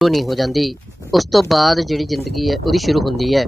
ਸ਼ੁਰੂ ਨਹੀਂ ਹੋ ਜਾਂਦੀ। ਉਸ ਤੋਂ ਬਾਅਦ ਜਿਹੜੀ ਜ਼ਿੰਦਗੀ ਹੈ, ਉਹਦੀ ਸ਼ੁਰੂ ਹੁੰਦੀ ਹੈ।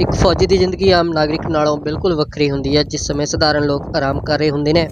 ਇੱਕ ਫੌਜੀ ਦੀ ਜ਼ਿੰਦਗੀ ਆਮ ਨਾਗਰਿਕ ਨਾਲੋਂ ਬਿਲਕੁਲ ਵੱਖਰੀ ਹੁੰਦੀ ਹੈ, ਜਿਸ ਸਮੇਂ ਸਧਾਰਨ ਲੋਕ ਆਰਾਮ ਕਰ ਰਹੇ ਹੁੰਦੇ ਨੇ।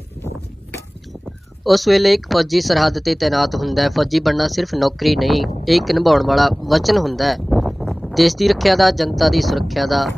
ਉਸ ਵੇਲੇ ਇੱਕ ਫੌਜੀ ਸਰਹੱਦ ਤੇ ਤਾਇਨਾਤ ਹੁੰਦਾ ਹੈ। ਫੌਜੀ ਬਣਨਾ ਸਿਰਫ ਨੌਕਰੀ ਨਹੀਂ, ਇਹ ਇੱਕ ਨਿਭਾਉਣ ਵਾਲਾ ਵਚਨ ਹੁੰਦਾ ਹੈ। ਦੇਸ਼ ਦੀ ਰੱਖਿਆ ਦਾ, ਜਨਤਾ ਦੀ ਸੁਰੱਖਿਆ ਦਾ।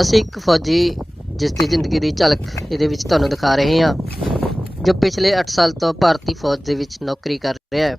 ਅਸੀਂ ਇੱਕ ਫੌਜੀ, ਜਿਸ ਦੀ ਜ਼ਿੰਦਗੀ ਦੀ ਝਲਕ ਇਹਦੇ ਵਿੱਚ ਤੁਹਾਨੂੰ ਦਿਖਾ ਰਹੇ ਹਾਂ, ਜੋ ਪਿਛਲੇ 8 ਸਾਲ ਤੋਂ ਭਾਰਤੀ ਫੌਜ ਦੇ ਵਿੱਚ ਨੌਕਰੀ ਕਰ ਰਿਹਾ ਹੈ।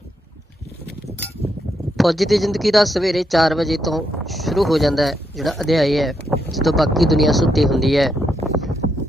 ਫੌਜੀ ਦੀ ਜ਼ਿੰਦਗੀ ਦਾ ਸਵੇਰੇ 4 ਵਜੇ ਤੋਂ ਸ਼ੁਰੂ ਹੋ ਜਾਂਦਾ ਹੈ, ਜਿਹੜਾ ਅਧਿਆਇ ਹੈ, ਜਦੋਂ ਬਾਕੀ ਦੁਨੀਆ ਸੁੱਤੀ ਹੁੰਦੀ ਹੈ।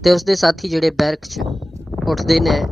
ਤੇ ਉਸ ਦੇ ਸਾਥੀ ਜਿਹੜੇ ਬੈਰਕ 'ਚ ਉੱਠਦੇ ਨੇ,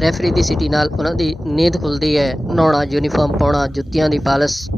ਰੈਫਰੀ ਦੀ ਸਿਟੀ ਨਾਲ ਉਹਨਾਂ ਦੀ ਨੀਂਦ ਖੁੱਲਦੀ ਹੈ, ਨਹਾਉਣਾ, ਯੂਨੀਫਾਰਮ ਪਾਉਣਾ, ਜੁੱਤੀਆਂ ਦੀ ਪਾਲਿਸ਼,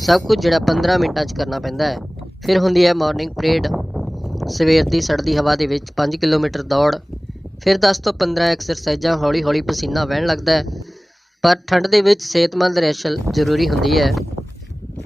ਸਭ ਕੁਝ ਜਿਹੜਾ 15 ਮਿੰਟਾਂ 'ਚ ਕਰਨਾ ਪੈਂਦਾ ਹੈ। ਫਿਰ ਹੁੰਦੀ ਹੈ ਮਾਰਨਿੰਗ ਪਰੇਡ ਸਵੇਰ ਦੀ ਸੜਦੀ ਹਵਾ ਦੇ ਵਿੱਚ 5 ਕਿਲੋਮੀਟਰ ਦੌੜ, ਫਿਰ 10 ਤੋਂ 15 ਐਕਸਰਸਾਈਜ਼ਾਂ ਹੌਲੀ ਹੌਲੀ ਪਸੀਨਾ ਵਹਿਣ ਲੱਗਦਾ ਹੈ। ਪਰ ਠੰਡ ਦੇ ਵਿੱਚ ਸਿਹਤਮੰਦ ਰੈਸ਼ਲ ਜ਼ਰੂਰੀ ਹੁੰਦੀ ਹੈ।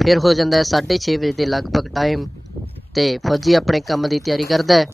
ਫਿਰ ਹੋ ਜਾਂਦਾ ਹੈ 6:30 ਵਜੇ ਦੇ ਲਗਭਗ ਟਾਈਮ ਤੇ ਫੌਜੀ ਆਪਣੇ ਕੰਮ ਦੀ ਤਿਆਰੀ ਕਰਦਾ ਹੈ।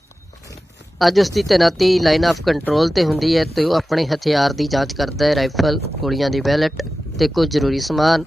ਅੱਜ ਉਸ ਦੀ ਤੈਨਾਤੀ ਲਾਈਨ ਆਫ ਕੰਟਰੋਲ ਤੇ ਹੁੰਦੀ ਹੈ ਤੇ ਉਹ ਆਪਣੇ ਹਥਿਆਰ ਦੀ ਜਾਂਚ ਕਰਦਾ ਹੈ। ਰਾਈਫਲ ਗੋਲੀਆਂ ਦੀ ਬੈਲਟ ਤੇ ਕੁਝ ਜ਼ਰੂਰੀ ਸਮਾਨ,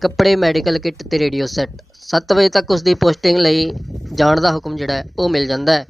ਕੱਪੜੇ ਮੈਡੀਕਲ ਕਿੱਟ ਤੇ ਰੇਡੀਓ ਸੈੱਟ 7 ਵਜੇ ਤੱਕ ਉਸ ਦੀ ਪੋਸਟਿੰਗ ਲਈ ਜਾਣ ਦਾ ਹੁਕਮ ਜਿਹੜਾ ਹੈ, ਉਹ ਮਿਲ ਜਾਂਦਾ ਹੈ।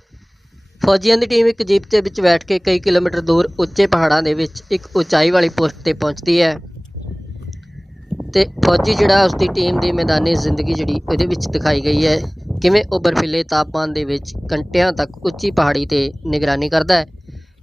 ਫੌਜੀਆਂ ਦੀ ਟੀਮ ਇੱਕ ਜੀਪ ਦੇ ਵਿੱਚ ਬੈਠ ਕੇ ਕਈ ਕਿਲੋਮੀਟਰ ਦੂਰ ਉੱਚੇ ਪਹਾੜਾਂ ਦੇ ਵਿੱਚ ਇੱਕ ਉਚਾਈ ਵਾਲੀ ਪੋਸਟ ਤੇ ਪਹੁੰਚਦੀ ਹੈ। ਤੇ ਫੌਜੀ ਜਿਹੜਾ ਉਸ ਦੀ ਟੀਮ ਦੀ ਮੈਦਾਨੀ ਜ਼ਿੰਦਗੀ ਜਿਹੜੀ ਉਹਦੇ ਵਿੱਚ ਦਿਖਾਈ ਗਈ ਹੈ। ਕਿਵੇਂ ਉਹ ਬਰਫੀਲੇ ਤਾਪਮਾਨ ਦੇ ਵਿੱਚ ਘੰਟਿਆਂ ਤੱਕ ਉੱਚੀ ਪਹਾੜੀ ਤੇ ਨਿਗਰਾਨੀ ਕਰਦਾ ਹੈ,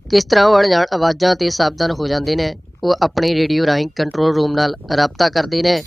ਕਿਸ ਤਰ੍ਹਾਂ ਉਹ ਅਣਜਾਣ ਆਵਾਜ਼ਾਂ ਤੇ ਸਾਵਧਾਨ ਹੋ ਜਾਂਦੇ ਨੇ, ਉਹ ਆਪਣੀ ਰੇਡੀਓ ਰਾਹੀਂ ਕੰਟਰੋਲ ਰੂਮ ਨਾਲ ਰਾਬਤਾ ਕਰਦੇ ਨੇ।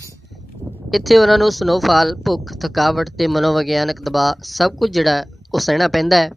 ਇੱਥੇ ਉਹਨਾਂ ਨੂੰ ਸਨੋਫਾਲ ਭੁੱਖ, ਥਕਾਵਟ ਤੇ ਮਨੋਵਿਗਿਆਨਕ ਦਬਾਅ ਸਭ ਕੁਝ ਜਿਹੜਾ ਉਹ ਸਹਿਣਾ ਪੈਂਦਾ ਹੈ।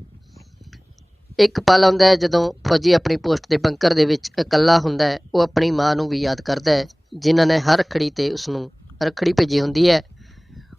ਇੱਕ ਪਲ ਆਉਂਦਾ ਹੈ ਜਦੋਂ ਫੌਜੀ ਆਪਣੀ ਪੋਸਟ ਦੇ ਬੰਕਰ ਦੇ ਵਿੱਚ ਇਕੱਲਾ ਹੁੰਦਾ ਹੈ। ਉਹ ਆਪਣੀ ਮਾਂ ਨੂੰ ਵੀ ਯਾਦ ਕਰਦਾ ਹੈ, ਜਿਨ੍ਹਾਂ ਨੇ ਹਰ ਰੱਖੜੀ ਤੇ ਉਸ ਨੂੰ ਰੱਖੜੀ ਭੇਜੀ ਹੁੰਦੀ ਹੈ।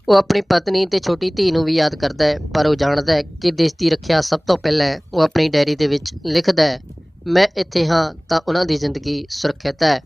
ਉਹ ਆਪਣੀ ਪਤਨੀ ਤੇ ਛੋਟੀ ਧੀ ਨੂੰ ਵੀ ਯਾਦ ਕਰਦਾ ਹੈ, ਪਰ ਉਹ ਜਾਣਦਾ ਹੈ ਕਿ ਦੇਸ਼ ਦੀ ਰੱਖਿਆ ਸਭ ਤੋਂ ਪਹਿਲਾਂ ਹੈ। ਉਹ ਆਪਣੀ ਡਾਇਰੀ ਦੇ ਵਿੱਚ ਲਿਖਦਾ ਹੈ, ਮੈਂ ਇੱਥੇ ਹਾਂ ਤਾਂ ਉਹਨਾਂ ਦੀ ਜ਼ਿੰਦਗੀ ਸੁਰੱਖਿਅਤ ਹੈ।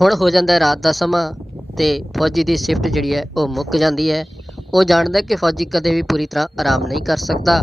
ਹੁਣ ਹੋ ਜਾਂਦਾ ਹੈ ਰਾਤ ਦਾ ਸਮਾਂ ਤੇ ਫੌਜੀ ਦੀ ਸ਼ਿਫਟ ਜਿਹੜੀ ਹੈ ਉਹ ਮੁੱਕ ਜਾਂਦੀ ਹੈ। ਉਹ ਜਾਣਦਾ ਕਿ ਫੌਜੀ ਕਦੇ ਵੀ ਪੂਰੀ ਤਰ੍ਹਾਂ ਆਰਾਮ ਨਹੀਂ ਕਰ ਸਕਦਾ।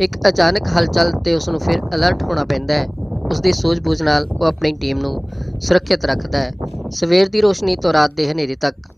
ਇੱਕ ਅਚਾਨਕ ਹਲਚਲ ਤੇ ਉਸ ਨੂੰ ਫਿਰ ਅਲਰਟ ਹੋਣਾ ਪੈਂਦਾ ਹੈ। ਉਸ ਦੀ ਸੂਝ-ਬੂਝ ਨਾਲ ਉਹ ਆਪਣੀ ਟੀਮ ਨੂੰ ਸੁਰੱਖਿਅਤ ਰੱਖਦਾ ਹੈ। ਸਵੇਰ ਦੀ ਰੋਸ਼ਨੀ ਤੋਂ ਰਾਤ ਦੇ ਹਨੇਰੇ ਤੱਕ।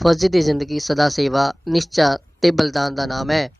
ਫੌਜੀ ਦੀ ਜ਼ਿੰਦਗੀ ਸਦਾ ਸੇਵਾ, ਨਿਸ਼ਚਾ ਤੇ ਬਲਿਦਾਨ ਦਾ ਨਾਮ ਹੈ।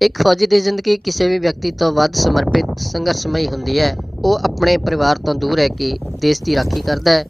ਇੱਕ ਫੌਜੀ ਦੀ ਜ਼ਿੰਦਗੀ ਕਿਸੇ ਵੀ ਵਿਅਕਤੀ ਤੋਂ ਵੱਧ ਸਮਰਪਿਤ, ਸੰਘਰਸ਼ਮਈ ਹੁੰਦੀ ਹੈ। ਉਹ ਆਪਣੇ ਪਰਿਵਾਰ ਤੋਂ ਦੂਰ ਰਹਿ ਕੇ ਦੇਸ਼ ਦੀ ਰਾਖੀ ਕਰਦਾ ਹੈ।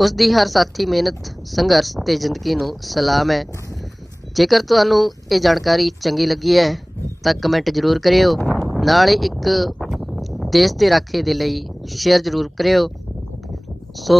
ਉਸ ਦੀ ਹਰ ਸਾਥੀ ਮਿਹਨਤ, ਸੰਘਰਸ਼ ਤੇ ਜ਼ਿੰਦਗੀ ਨੂੰ ਸਲਾਮ ਹੈ। ਜੇਕਰ ਤੁਹਾਨੂੰ ਇਹ ਜਾਣਕਾਰੀ ਚੰਗੀ ਲੱਗੀ ਹੈ ਤਾਂ ਕਮੈਂਟ ਜ਼ਰੂਰ ਕਰਿਓ। ਨਾਲ ਹੀ ਇੱਕ ਦੇਸ਼ ਦੇ ਰਾਖੇ ਦੇ ਲਈ ਸ਼ੇਅਰ ਜ਼ਰੂਰ ਕਰਿਓ। ਸੋ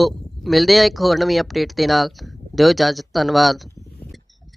ਮਿਲਦੇ ਹਾਂ ਇੱਕ ਹੋਰ ਨਵੀਂ ਅਪਡੇਟ ਦੇ ਨਾਲ। ਦਿਓ ਇਜਾਜ਼ਤ, ਧੰਨਵਾਦ।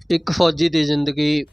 ਇੱਕ ਫੌਜੀ ਦੀ ਜ਼ਿੰਦਗੀ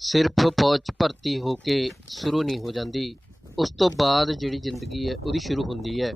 ਸਿਰਫ ਫੌਜ ਭਰਤੀ ਹੋ ਕੇ ਸ਼ੁਰੂ ਨਹੀਂ ਹੋ ਜਾਂਦੀ। ਉਸ ਤੋਂ ਬਾਅਦ ਜਿਹੜੀ ਜ਼ਿੰਦਗੀ ਹੈ, ਉਹਦੀ ਸ਼ੁਰੂ ਹੁੰਦੀ ਹੈ।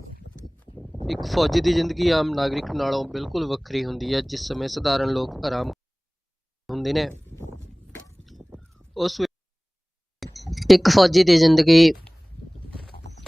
ਇੱਕ ਫੌਜੀ ਦੀ ਜ਼ਿੰਦਗੀ ਆਮ ਨਾਗਰਿਕ ਨਾਲੋਂ ਬਿਲਕੁਲ ਵੱਖਰੀ ਹੁੰਦੀ ਹੈ, ਜਿਸ ਸਮੇਂ ਸਧਾਰਨ ਲੋਕ ਆਰਾਮ ਹੁੰਦੇ ਨੇ। ਉਸ ਇੱਕ ਫੌਜੀ ਦੀ ਜ਼ਿੰਦਗੀ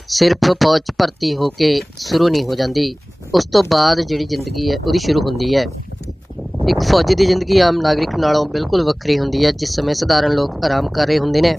ਸਿਰਫ ਫੌਜ ਭਰਤੀ ਹੋ ਕੇ ਸ਼ੁਰੂ ਨਹੀਂ ਹੋ ਜਾਂਦੀ। ਉਸ ਤੋਂ ਬਾਅਦ ਜਿਹੜੀ ਜ਼ਿੰਦਗੀ ਹੈ, ਉਹਦੀ ਸ਼ੁਰੂ ਹੁੰਦੀ ਹੈ। ਇੱਕ ਫੌਜੀ ਦੀ ਜ਼ਿੰਦਗੀ ਆਮ ਨਾਗਰਿਕ ਨਾਲੋਂ ਬਿਲਕੁਲ ਵੱਖਰੀ ਹੁੰਦੀ ਹੈ, ਜਿਸ ਸਮੇਂ ਸਧਾਰਨ ਲੋਕ ਆਰਾਮ ਕਰ ਰਹੇ ਹੁੰਦੇ ਨੇ।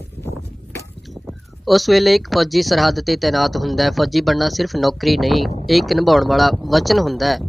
ਉਸ ਵੇਲੇ ਇੱਕ ਫੌਜੀ ਸਰਹੱਦ ਤੇ ਤਾਇਨਾਤ ਹੁੰਦਾ ਹੈ। ਫੌਜੀ ਬਣਨਾ ਸਿਰਫ ਨੌਕਰੀ ਨਹੀਂ, ਇਹ ਇੱਕ ਨਿਭਾਉਣ ਵਾਲਾ ਵਚਨ ਹੁੰਦਾ ਹੈ।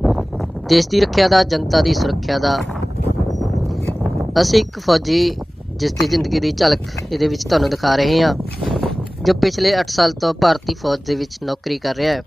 ਦੇਸ਼ ਦੀ ਰੱਖਿਆ ਦਾ, ਜਨਤਾ ਦੀ ਸੁਰੱਖਿਆ ਦਾ। ਅਸੀਂ ਇੱਕ ਫੌਜੀ ਜਿਸ ਦੀ ਜ਼ਿੰਦਗੀ ਦੀ ਝਲਕ ਇਹਦੇ ਵਿੱਚ ਤੁਹਾਨੂੰ ਦਿਖਾ ਰਹੇ ਹਾਂ, ਜੋ ਪਿਛਲੇ 8 ਸਾਲ ਤੋਂ ਭਾਰਤੀ ਫੌਜ ਦੇ ਵਿੱਚ ਨੌਕਰੀ ਕਰ ਰਿਹਾ ਹੈ।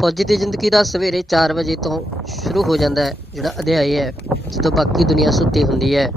ਫੌਜੀ ਦੀ ਜ਼ਿੰਦਗੀ ਦਾ ਸਵੇਰੇ 4 ਵਜੇ ਤੋਂ ਸ਼ੁਰੂ ਹੋ ਜਾਂਦਾ ਹੈ, ਜਿਹੜਾ ਅਧਿਆਇ ਹੈ, ਜਦੋਂ ਬਾਕੀ ਦੁਨੀਆ ਸੁੱਤੀ ਹੁੰਦੀ ਹੈ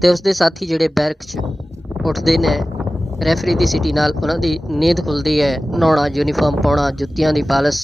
ਤੇ ਉਸ ਦੇ ਸਾਥੀ ਜਿਹੜੇ ਬੈਰਕ 'ਚ ਉੱਠਦੇ ਨੇ, ਰੈਫਰੀ ਦੀ ਸਿਟੀ ਨਾਲ ਉਹਨਾਂ ਦੀ ਨੀਂਦ ਖੁੱਲਦੀ ਹੈ, ਨਹਾਉਣਾ, ਯੂਨੀਫਾਰਮ ਪਾਉਣਾ, ਜੁੱਤੀਆਂ ਦੀ ਪਾਲਿਸ਼,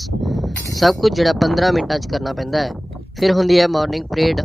ਸਭ ਕੁਝ ਜਿਹੜਾ 15 ਮਿੰਟਾਂ 'ਚ ਕਰਨਾ ਪੈਂਦਾ ਹੈ। ਫਿਰ ਹੁੰਦੀ ਹੈ ਮਾਰਨਿੰਗ ਪਰੇਡ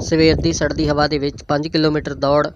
ਸਵੇਰ ਦੀ ਸੜਦੀ ਹਵਾ ਦੇ ਵਿੱਚ 5 ਕਿਲੋਮੀਟਰ ਦੌੜ,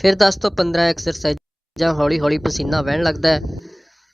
ਫਿਰ 10 ਤੋਂ 15 ਐਕਸਰਸਾਈਜ਼ਾਂ ਹੌਲੀ ਹੌਲੀ ਪਸੀਨਾ ਵਹਿਣ ਲੱਗਦਾ ਹੈ,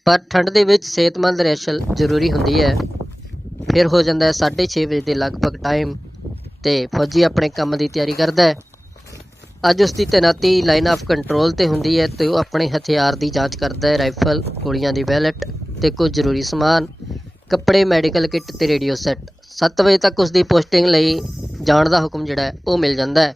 ਪਰ ਠੰਡ ਦੇ ਵਿੱਚ ਸਿਹਤਮੰਦ ਰੈਸ਼ਲ ਜ਼ਰੂਰੀ ਹੁੰਦੀ ਹੈ। ਫਿਰ ਹੋ ਜਾਂਦਾ ਹੈ 6:30 ਵਜੇ ਦੇ ਲਗਭਗ ਟਾਈਮ ਤੇ ਫੌਜੀ ਆਪਣੇ ਕੰਮ ਦੀ ਤਿਆਰੀ ਕਰਦਾ ਹੈ। ਅੱਜ ਉਸ ਦੀ ਤੈਨਾਤੀ ਲਾਈਨ ਆਫ ਕੰਟਰੋਲ ਤੇ ਹੁੰਦੀ ਹੈ ਤੇ ਉਹ ਆਪਣੇ ਹਥਿਆਰ ਦੀ ਜਾਂਚ ਕਰਦਾ ਹੈ ਰਾਈਫਲ ਗੋਲੀਆਂ ਦੀ ਵੈਲਟ ਤੇ ਕੁਝ ਜ਼ਰੂਰੀ ਸਮਾਨ, ਕੱਪੜੇ ਮੈਡੀਕਲ ਕਿੱਟ ਤੇ ਰੇਡੀਓ ਸੈੱਟ 7 ਵਜੇ ਤੱਕ ਉਸ ਦੀ ਪੋਸਟਿੰਗ ਲਈ ਜਾਣ ਦਾ ਹੁਕਮ ਜਿਹੜਾ ਉਹ ਮਿਲ ਜਾਂਦਾ ਹੈ।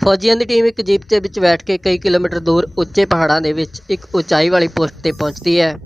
ਫੌਜੀਆਂ ਦੀ ਟੀਮ ਇੱਕ ਜੀਪ ਦੇ ਵਿੱਚ ਬੈਠ ਕੇ ਕਈ ਕਿਲੋਮੀਟਰ ਦੂਰ ਉੱਚੇ ਪਹਾੜਾਂ ਦੇ ਵਿੱਚ ਇੱਕ ਉਚਾਈ ਵਾਲੀ ਪੋਸਟ ਤੇ ਪਹੁੰਚਦੀ ਹੈ।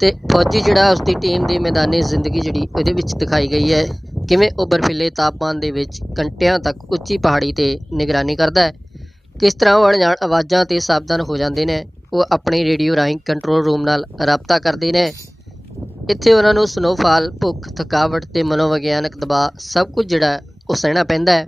ਤੇ ਫੌਜੀ ਜਿਹੜਾ ਉਸ ਦੀ ਟੀਮ ਦੀ ਮੈਦਾਨੀ ਜ਼ਿੰਦਗੀ ਜਿਹੜੀ ਉਹਦੇ ਵਿੱਚ ਦਿਖਾਈ ਗਈ ਹੈ, ਕਿਵੇਂ ਉਹ ਬਰਫੀਲੇ ਤਾਪਮਾਨ ਦੇ ਵਿੱਚ ਘੰਟਿਆਂ ਤੱਕ ਉੱਚੀ ਪਹਾੜੀ ਤੇ ਨਿਗਰਾਨੀ ਕਰਦਾ ਹੈ, ਕਿਸ ਤਰ੍ਹਾਂ ਉਹ ਅਣਜਾਣ ਆਵਾਜ਼ਾਂ ਤੇ ਸਾਵਧਾਨ ਹੋ ਜਾਂਦੇ ਨੇ, ਉਹ ਆਪਣੇ ਰੇਡੀਓ ਰਾਹੀਂ ਕੰਟਰੋਲ ਰੂਮ ਨਾਲ ਰਾਬਤਾ ਕਰਦੇ ਨੇ। ਇੱਥੇ ਉਹਨਾਂ ਨੂੰ ਸਨੋਫਾਲ ਭੁੱਖ, ਥਕਾਵਟ ਤੇ ਮਨੋਵਿਗਿਆਨਕ ਦਬਾਅ ਸਭ ਕੁਝ ਜਿਹੜਾ ਉਹ ਸਹਿਣਾ ਪੈਂਦਾ ਹੈ।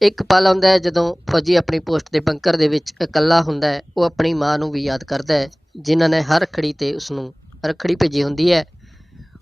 ਇੱਕ ਪਲ ਆਉਂਦਾ ਹੈ ਜਦੋਂ ਫੌਜੀ ਆਪਣੀ ਪੋਸਟ ਦੇ ਬੰਕਰ ਦੇ ਵਿੱਚ ਇਕੱਲਾ ਹੁੰਦਾ ਹੈ। ਉਹ ਆਪਣੀ ਮਾਂ ਨੂੰ ਵੀ ਯਾਦ ਕਰਦਾ ਹੈ, ਜਿਨ੍ਹਾਂ ਨੇ ਹਰ ਰੱਖੜੀ ਤੇ ਉਸ ਨੂੰ ਰੱਖੜੀ ਭੇਜੀ ਹੁੰਦੀ ਹੈ।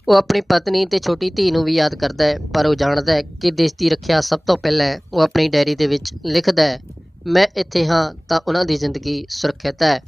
ਉਹ ਆਪਣੀ ਪਤਨੀ ਤੇ ਛੋਟੀ ਧੀ ਨੂੰ ਵੀ ਯਾਦ ਕਰਦਾ ਹੈ, ਪਰ ਉਹ ਜਾਣਦਾ ਹੈ ਕਿ ਦੇਸ਼ ਦੀ ਰੱਖਿਆ ਸਭ ਤੋਂ ਪਹਿਲਾਂ ਉਹ ਆਪਣੀ ਡਾਇਰੀ ਦੇ ਵਿੱਚ ਲਿਖਦਾ ਹੈ, ਮੈਂ ਇੱਥੇ ਹਾਂ ਤਾਂ ਉਹਨਾਂ ਦੀ ਜ਼ਿੰਦਗੀ ਸੁਰੱਖਿਅਤ ਹੈ।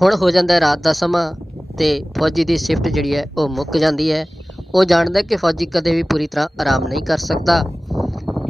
ਹੁਣ ਹੋ ਜਾਂਦਾ ਰਾਤ ਦਾ ਸਮਾਂ ਤੇ ਫੌਜੀ ਦੀ ਸ਼ਿਫਟ ਜਿਹੜੀ ਹੈ ਉਹ ਮੁੱਕ ਜਾਂਦੀ ਹੈ। ਉਹ ਜਾਣਦਾ ਕਿ ਫੌਜੀ ਕਦੇ ਵੀ ਪੂਰੀ ਤਰ੍ਹਾਂ ਆਰਾਮ ਨਹੀਂ ਕਰ ਸਕਦਾ।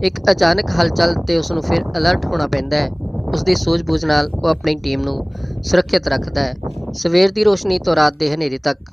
ਇੱਕ ਅਚਾਨਕ ਹਲਚਲ ਤੇ ਉਸ ਨੂੰ ਫਿਰ ਅਲਰਟ ਹੋਣਾ ਪੈਂਦਾ ਹੈ। ਉਸ ਦੀ ਸੂਝ-ਬੂਝ ਨਾਲ ਉਹ ਆਪਣੀ ਟੀਮ ਨੂੰ ਸੁਰੱਖਿਅਤ ਰੱਖਦਾ ਹੈ। ਸਵੇਰ ਦੀ ਰੋਸ਼ਨੀ ਤੋਂ ਰਾਤ ਦੇ ਹਨੇਰੇ ਤੱਕ।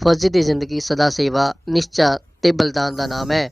ਫੌਜੀ ਦੀ ਜ਼ਿੰਦਗੀ ਸਦਾ ਸੇਵਾ, ਨਿਸ਼ਚਾ ਤੇ ਬਲਿਦਾਨ ਦਾ ਨਾਮ ਹੈ।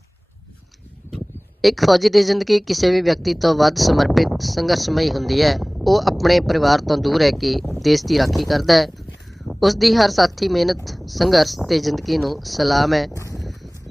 ਇੱਕ ਫੌਜੀ ਦੀ ਜ਼ਿੰਦਗੀ ਕਿਸੇ ਵੀ ਵਿਅਕਤੀ ਤੋਂ ਵੱਧ ਸਮਰਪਿਤ, ਸੰਘਰਸ਼ਮਈ ਹੁੰਦੀ ਹੈ। ਉਹ ਆਪਣੇ ਪਰਿਵਾਰ ਤੋਂ ਦੂਰ ਰਹਿ ਕੇ ਦੇਸ਼ ਦੀ ਰਾਖੀ ਕਰਦਾ ਹੈ। ਉਸ ਦੀ ਹਰ ਸਾਥੀ ਮਿਹਨਤ, ਸੰਘਰਸ਼ ਤੇ ਜ਼ਿੰਦਗੀ ਨੂੰ ਸਲਾਮ ਹੈ।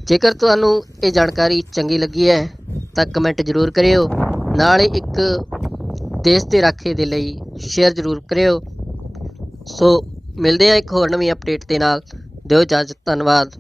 ਜੇਕਰ ਤੁਹਾਨੂੰ ਇਹ ਜਾਣਕਾਰੀ ਚੰਗੀ ਲੱਗੀ ਹੈ, ਤਾਂ ਕਮੈਂਟ ਜ਼ਰੂਰ ਕਰਿਓ। ਨਾਲ ਹੀ ਇੱਕ ਦੇਸ਼ ਦੇ ਰਾਖੇ ਦੇ ਲਈ ਸ਼ੇਅਰ ਜ਼ਰੂਰ ਕਰਿਓ। ਸੋ, ਮਿਲਦੇ ਹਾਂ ਇੱਕ ਹੋਰ ਨਵੀਂ ਅਪਡੇਟ ਦੇ ਨਾਲ। ਦਿਓ ਇਜਾਜ਼ਤ, ਧੰਨਵਾਦ।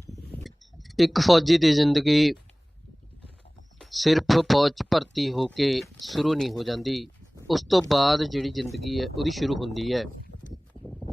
ਇੱਕ ਫੌਜੀ ਦੀ ਜ਼ਿੰਦਗੀ ਸਿਰਫ ਫੌਜ 'ਚ ਭਰਤੀ ਹੋ ਕੇ ਸ਼ੁਰੂ ਨਹੀਂ ਹੋ ਜਾਂਦੀ। ਉਸ ਤੋਂ ਬਾਅਦ ਜਿਹੜੀ ਜ਼ਿੰਦਗੀ ਹੈ, ਉਹਦੀ ਸ਼ੁਰੂ ਹੁੰਦੀ ਹੈ।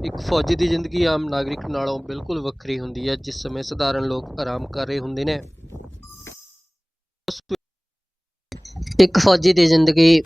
ਇੱਕ ਫੌਜੀ ਦੀ ਜ਼ਿੰਦਗੀ ਆਮ ਨਾਗਰਿਕ ਨਾਲੋਂ ਬਿਲਕੁਲ ਵੱਖਰੀ ਹੁੰਦੀ ਹੈ, ਜਿਸ ਸਮੇਂ ਸਧਾਰਨ ਲੋਕ ਆਰਾਮ ਕਰ ਰਹੇ ਹੁੰਦੇ ਨੇ। ਉਸ ਇੱਕ ਫੌਜੀ ਦੀ ਜ਼ਿੰਦਗੀ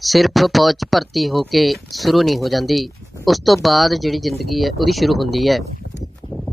ਸਿਰਫ ਫੌਜ 'ਚ ਭਰਤੀ ਹੋ ਕੇ ਸ਼ੁਰੂ ਨਹੀਂ ਹੋ ਜਾਂਦੀ। ਉਸ ਤੋਂ ਬਾਅਦ ਜਿਹੜੀ ਜ਼ਿੰਦਗੀ ਹੈ, ਉਹਦੀ ਸ਼ੁਰੂ ਹੁੰਦੀ ਹੈ।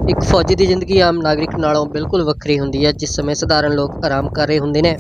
ਇੱਕ ਫੌਜੀ ਦੀ ਜ਼ਿੰਦਗੀ ਆਮ ਨਾਗਰਿਕ ਨਾਲੋਂ ਬਿਲਕੁਲ ਵੱਖਰੀ ਹੁੰਦੀ ਹੈ, ਜਿਸ ਸਮੇਂ ਸਧਾਰਨ ਲੋਕ ਆਰਾਮ ਕਰ ਰਹੇ ਹੁੰਦੇ ਨੇ।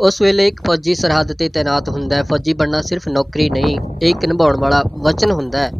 ਉਸ ਵੇਲੇ ਇੱਕ ਫੌਜੀ ਸਰਹੱਦ ਤੇ ਤਾਇਨਾਤ ਹੁੰਦਾ ਹੈ। ਫੌਜੀ ਬਣਨਾ ਸਿਰਫ ਨੌਕਰੀ ਨਹੀਂ, ਇਹ ਇੱਕ ਨਿਭਾਉਣ ਵਾਲਾ ਵਚਨ ਹੁੰਦਾ ਹੈ।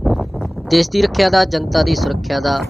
ਦੇਸ਼ ਦੀ ਰੱਖਿਆ ਦਾ, ਜਨਤਾ ਦੀ ਸੁਰੱਖਿਆ ਦਾ।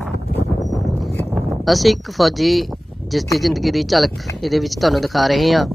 ਅਸੀਂ ਇੱਕ ਫੌਜੀ ਜਿਸ ਦੀ ਜ਼ਿੰਦਗੀ ਦੀ ਝਲਕ ਇਹਦੇ ਵਿੱਚ ਤੁਹਾਨੂੰ ਦਿਖਾ ਰਹੇ ਹਾਂ,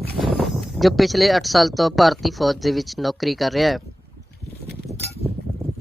ਜੋ ਪਿਛਲੇ 8 ਸਾਲ ਤੋਂ ਭਾਰਤੀ ਫੌਜ ਦੇ ਵਿੱਚ ਨੌਕਰੀ ਕਰ ਰਿਹਾ ਹੈ।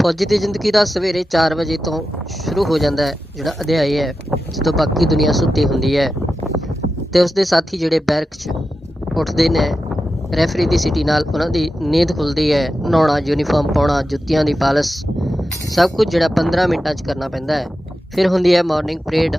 ਫੌਜੀ ਦੀ ਜ਼ਿੰਦਗੀ ਦਾ ਸਵੇਰੇ 4 ਵਜੇ ਤੋਂ ਸ਼ੁਰੂ ਹੋ ਜਾਂਦਾ ਹੈ, ਜਿਹੜਾ ਅਧਿਆਇ ਹੈ, ਜਦੋਂ ਬਾਕੀ ਦੁਨੀਆ ਸੁੱਤੀ ਹੁੰਦੀ ਹੈ। ਤੇ ਉਸ ਦੇ ਸਾਥੀ ਜਿਹੜੇ ਬੈਰਕ 'ਚ ਉੱਠਦੇ ਨੇ, ਰੈਫਰੀ ਦੀ ਸਿਟੀ ਨਾਲ ਉਹਨਾਂ ਦੀ ਨੀਂਦ ਖੁੱਲਦੀ ਹੈ, ਨਹਾਉਣਾ, ਯੂਨੀਫਾਰਮ ਪਾਉਣਾ, ਜੁੱਤੀਆਂ ਦੀ ਪਾਲਸ਼, ਸਭ ਕੁਝ ਜਿਹੜਾ 15 ਮਿੰਟਾਂ 'ਚ ਕਰਨਾ ਪੈਂਦਾ ਹੈ। ਫਿਰ ਹੁੰਦੀ ਹੈ ਮਾਰਨਿੰਗ ਪਰੇਡ,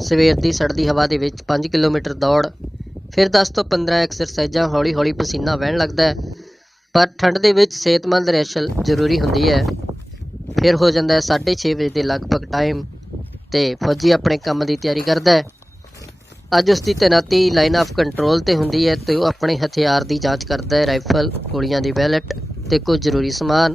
ਸਵੇਰ ਦੀ ਸੜਦੀ ਹਵਾ ਦੇ ਵਿੱਚ 5 ਕਿਲੋਮੀਟਰ ਦੌੜ, ਫਿਰ 10 ਤੋਂ 15 ਐਕਸਰਸਾਈਜ਼ਾਂ ਹੌਲੀ ਹੌਲੀ ਪਸੀਨਾ ਵਹਿਣ ਲੱਗਦਾ ਹੈ। ਪਰ ਠੰਡ ਦੇ ਵਿੱਚ ਸਿਹਤਮੰਦ ਰੈਸ਼ਲ ਜ਼ਰੂਰੀ ਹੁੰਦੀ ਹੈ। ਫਿਰ ਹੋ ਜਾਂਦਾ ਹੈ 6:30 ਵਜੇ ਦੇ ਲਗਭਗ ਟਾਈਮ ਤੇ ਫੌਜੀ ਆਪਣੇ ਕੰਮ ਦੀ ਤਿਆਰੀ ਕਰਦਾ ਹੈ। ਅੱਜ ਉਸ ਦੀ ਤੈਨਾਤੀ ਲਾਈਨ ਆਫ ਕੰਟਰੋਲ ਤੇ ਹੁੰਦੀ ਹੈ ਤੇ ਉਹ ਆਪਣੇ ਹਥਿਆਰ ਦੀ ਜਾਂਚ ਕਰਦਾ ਹੈ। ਰਾਈਫਲ ਗੋਲੀਆਂ ਦੀ ਬੈਲਟ ਤੇ ਕੁਝ ਜ਼ਰੂਰੀ ਸਮਾਨ,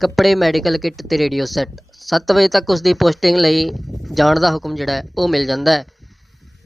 ਕੱਪੜੇ ਮੈਡੀਕਲ ਕਿੱਟ ਤੇ ਰੇਡੀਓ ਸੈੱਟ 7 ਵਜੇ ਤੱਕ ਉਸ ਦੀ ਪੋਸਟਿੰਗ ਲਈ ਜਾਣ ਦਾ ਹੁਕਮ ਜਿਹੜਾ ਹੈ, ਉਹ ਮਿਲ ਜਾਂਦਾ ਹੈ।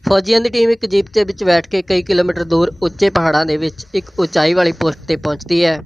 ਫੌਜੀਆਂ ਦੀ ਟੀਮ ਇੱਕ ਜੀਪ ਦੇ ਵਿੱਚ ਬੈਠ ਕੇ ਕਈ ਕਿਲੋਮੀਟਰ ਦੂਰ ਉੱਚੇ ਪਹਾੜਾਂ ਦੇ ਵਿੱਚ ਇੱਕ ਉਚਾਈ ਵਾਲੀ ਪੋਸਟ ਤੇ ਪਹੁੰਚਦੀ ਹੈ।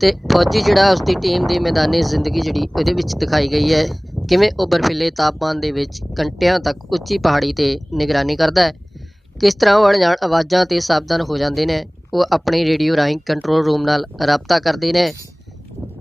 ਤੇ ਫੌਜੀ ਜਿਹੜਾ ਉਸ ਦੀ ਟੀਮ ਦੀ ਮੈਦਾਨੀ ਜ਼ਿੰਦਗੀ ਜਿਹੜੀ ਉਹਦੇ ਵਿੱਚ ਦਿਖਾਈ ਗਈ ਹੈ। ਕਿਵੇਂ ਉਹ ਬਰਫੀਲੇ ਤਾਪਮਾਨ ਦੇ ਵਿੱਚ ਘੰਟਿਆਂ ਤੱਕ ਉੱਚੀ ਪਹਾੜੀ ਤੇ ਨਿਗਰਾਨੀ ਕਰਦਾ ਹੈ, ਕਿਸ ਤਰ੍ਹਾਂ ਉਹ ਅਣਜਾਣ ਆਵਾਜ਼ਾਂ ਤੇ ਸਾਵਧਾਨ ਹੋ ਜਾਂਦੇ ਨੇ, ਉਹ ਆਪਣੇ ਰੇਡੀਓ ਰਾਹੀਂ ਕੰਟਰੋਲ ਰੂਮ ਨਾਲ ਰਾਬਤਾ ਕਰਦੇ ਨੇ।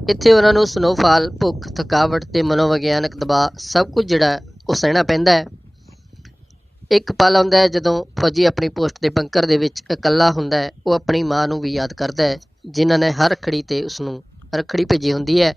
ਇੱਥੇ ਉਹਨਾਂ ਨੂੰ ਸਨੋਫਾਲ, ਭੁੱਖ, ਥਕਾਵਟ ਤੇ ਮਨੋਵਿਗਿਆਨਕ ਦਬਾਅ ਸਭ ਕੁਝ ਜਿਹੜਾ ਉਹ ਸਹਿਣਾ ਪੈਂਦਾ ਹੈ। ਇੱਕ ਪਲ ਆਉਂਦਾ ਹੈ ਜਦੋਂ ਫੌਜੀ ਆਪਣੀ ਪੋਸਟ ਦੇ ਬੰਕਰ ਦੇ ਵਿੱਚ ਇਕੱਲਾ ਹੁੰਦਾ ਹੈ। ਉਹ ਆਪਣੀ ਮਾਂ ਨੂੰ ਵੀ ਯਾਦ ਕਰਦਾ ਹੈ, ਜਿਨ੍ਹਾਂ ਨੇ ਹਰ ਰੱਖੜੀ ਤੇ ਉਸ ਨੂੰ ਰੱਖੜੀ ਭੇਜੀ ਹੁੰਦੀ ਹੈ।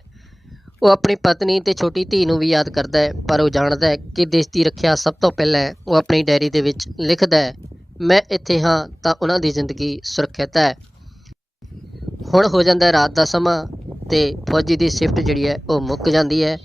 ਉਹ ਆਪਣੀ ਪਤਨੀ ਤੇ ਛੋਟੀ ਧੀ ਨੂੰ ਵੀ ਯਾਦ ਕਰਦਾ ਹੈ, ਪਰ ਉਹ ਜਾਣਦਾ ਹੈ ਕਿ ਦੇਸ਼ ਦੀ ਰੱਖਿਆ ਸਭ ਤੋਂ ਪਹਿਲਾਂ ਉਹ ਆਪਣੀ ਡਾਇਰੀ ਦੇ ਵਿੱਚ ਲਿਖਦਾ ਹੈ, ਮੈਂ ਇੱਥੇ ਹਾਂ ਤਾਂ ਉਹਨਾਂ ਦੀ ਜ਼ਿੰਦਗੀ ਸੁਰੱਖਿਅਤ ਹੈ। ਹੁਣ ਹੋ ਜਾਂਦਾ ਹੈ ਰਾਤ ਦਾ ਸਮਾਂ ਤੇ ਫੌਜੀ ਦੀ ਸ਼ਿਫਟ ਜਿਹੜੀ ਹੈ ਉਹ ਮੁੱਕ ਜਾਂਦੀ ਹੈ।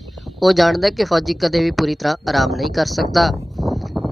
ਉਹ ਜਾਣਦਾ ਕਿ ਫੌਜੀ ਕਦੇ ਵੀ ਪੂਰੀ ਤਰ੍ਹਾਂ ਆਰਾਮ ਨਹੀਂ ਕਰ ਸਕਦਾ।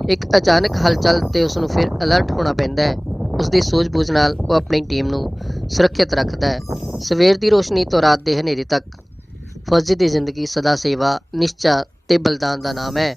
ਇੱਕ ਅਚਾਨਕ ਹਲਚਲ ਤੇ ਉਸ ਨੂੰ ਫਿਰ ਅਲਰਟ ਹੋਣਾ ਪੈਂਦਾ ਹੈ। ਉਸ ਦੀ ਸੂਝ-ਬੂਝ ਨਾਲ ਉਹ ਆਪਣੀ ਟੀਮ ਨੂੰ ਸੁਰੱਖਿਅਤ ਰੱਖਦਾ ਹੈ। ਸਵੇਰ ਦੀ ਰੋਸ਼ਨੀ ਤੋਂ ਰਾਤ ਦੇ ਹਨੇਰੇ ਤੱਕ। ਫੌਜੀ ਦੀ ਜ਼ਿੰਦਗੀ ਸਦਾ ਸੇਵਾ, ਨਿਸ਼ਚਾ ਤੇ ਬਲਿਦਾਨ ਦਾ ਨਾਮ ਹੈ।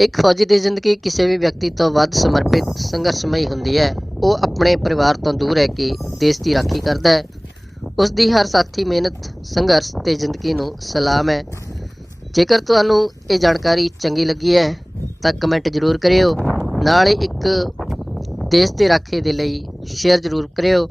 ਇੱਕ ਫੌਜੀ ਦੀ ਜ਼ਿੰਦਗੀ ਕਿਸੇ ਵੀ ਵਿਅਕਤੀ ਤੋਂ ਵੱਧ ਸਮਰਪਿਤ, ਸੰਘਰਸ਼ਮਈ ਹੁੰਦੀ ਹੈ। ਉਹ ਆਪਣੇ ਪਰਿਵਾਰ ਤੋਂ ਦੂਰ ਰਹਿ ਕੇ ਦੇਸ਼ ਦੀ ਰਾਖੀ ਕਰਦਾ ਹੈ। ਉਸ ਦੀ ਹਰ ਸਾਥੀ ਮਿਹਨਤ, ਸੰਘਰਸ਼ ਤੇ ਜ਼ਿੰਦਗੀ ਨੂੰ ਸਲਾਮ ਹੈ। ਜੇਕਰ ਤੁਹਾਨੂੰ ਇਹ ਜਾਣਕਾਰੀ ਚੰਗੀ ਲੱਗੀ ਹੈ ਤਾਂ ਕਮੈਂਟ ਜ਼ਰੂਰ ਕਰਿਓ। ਨਾਲ ਹੀ ਇੱਕ ਦੇਸ਼ ਦੇ ਰਾਖੇ ਦੇ ਲਈ ਸ਼ੇਅਰ ਜ਼ਰੂਰ ਕਰਿਓ।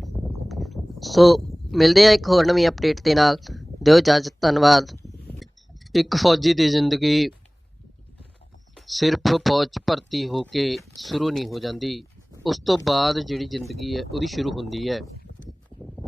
ਸੋ ਮਿਲਦੇ ਆ ਇੱਕ ਹੋਰ ਨਵੀਂ ਅਪਡੇਟ ਦੇ ਨਾਲ। ਦਿਓ ਇਜਾਜ਼ਤ, ਧੰਨਵਾਦ। ਇੱਕ ਫੌਜੀ ਦੀ ਜ਼ਿੰਦਗੀ ਸਿਰਫ ਫੌਜ ਭਰਤੀ ਹੋ ਕੇ ਸ਼ੁਰੂ ਨਹੀਂ ਹੋ ਜਾਂਦੀ। ਉਸ ਤੋਂ ਬਾਅਦ ਜਿਹੜੀ ਜ਼ਿੰਦਗੀ ਹੈ, ਉਹਦੀ ਸ਼ੁਰੂ ਹੁੰਦੀ ਹੈ।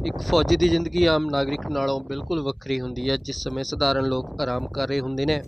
ਇੱਕ ਫੌਜੀ ਦੀ ਜ਼ਿੰਦਗੀ ਆਮ ਨਾਗਰਿਕ ਨਾਲੋਂ ਬਿਲਕੁਲ ਵੱਖਰੀ ਹੁੰਦੀ ਹੈ, ਜਿਸ ਸਮੇਂ ਸਧਾਰਨ ਲੋਕ ਆਰਾਮ ਕਰ ਰਹੇ ਹੁੰਦੇ ਨੇ।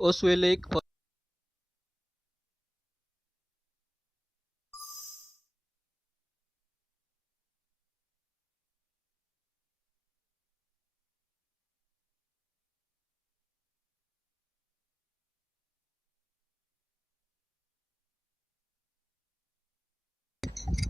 ਉਸ ਵੇਲੇ ਇੱਕ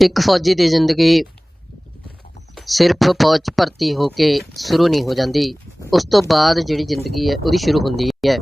ਇੱਕ ਫੌਜੀ ਦੀ ਜ਼ਿੰਦਗੀ ਸਿਰਫ ਫੌਜ 'ਚ ਭਰਤੀ ਹੋ ਕੇ ਸ਼ੁਰੂ ਨਹੀਂ ਹੋ ਜਾਂਦੀ। ਉਸ ਤੋਂ ਬਾਅਦ ਜਿਹੜੀ ਜ਼ਿੰਦਗੀ ਹੈ, ਉਹਦੀ ਸ਼ੁਰੂ ਹੁੰਦੀ ਹੈ।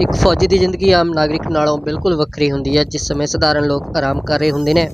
ਇੱਕ ਫੌਜੀ ਦੀ ਜ਼ਿੰਦਗੀ ਆਮ ਨਾਗਰਿਕ ਨਾਲੋਂ ਬਿਲਕੁਲ ਵੱਖਰੀ ਹੁੰਦੀ ਹੈ, ਜਿਸ ਸਮੇਂ ਸਧਾਰਨ ਲੋਕ ਆਰਾਮ ਕਰ ਰਹੇ ਹੁੰਦੇ ਨੇ।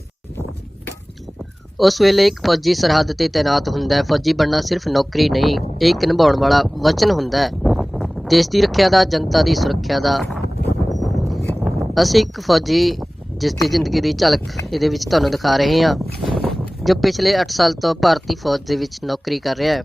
ਉਸ ਵੇਲੇ ਇੱਕ ਫੌਜੀ ਸਰਹੱਦ ਤੇ ਤਾਇਨਾਤ ਹੁੰਦਾ ਹੈ। ਫੌਜੀ ਬਣਨਾ ਸਿਰਫ ਨੌਕਰੀ ਨਹੀਂ, ਇਹ ਇੱਕ ਨਿਭਾਉਣ ਵਾਲਾ ਵਚਨ ਹੁੰਦਾ ਹੈ। ਦੇਸ਼ ਦੀ ਰੱਖਿਆ ਦਾ, ਜਨਤਾ ਦੀ ਸੁਰੱਖਿਆ ਦਾ। ਅਸੀਂ ਇੱਕ ਫੌਜੀ ਜਿਸ ਦੀ ਜ਼ਿੰਦਗੀ ਦੀ ਝਲਕ ਇਹਦੇ ਵਿੱਚ ਤੁਹਾਨੂੰ ਦਿਖਾ ਰਹੇ ਹਾਂ, ਜੋ ਪਿਛਲੇ 8 ਸਾਲ ਤੋਂ ਭਾਰਤੀ ਫੌਜ ਦੇ ਵਿੱਚ ਨੌਕਰੀ ਕਰ ਰਿਹਾ ਹੈ।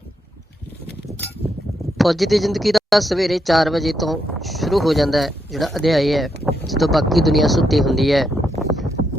ਫੌਜੀ ਦੀ ਜ਼ਿੰਦਗੀ ਦਾ ਸਵੇਰੇ 4 ਵਜੇ ਤੋਂ ਸ਼ੁਰੂ ਹੋ ਜਾਂਦਾ ਹੈ, ਜਿਹੜਾ ਅਧਿਆਇ ਹੈ, ਜਦੋਂ ਬਾਕੀ ਦੁਨੀਆ ਸੁੱਤੀ ਹੁੰਦੀ ਹੈ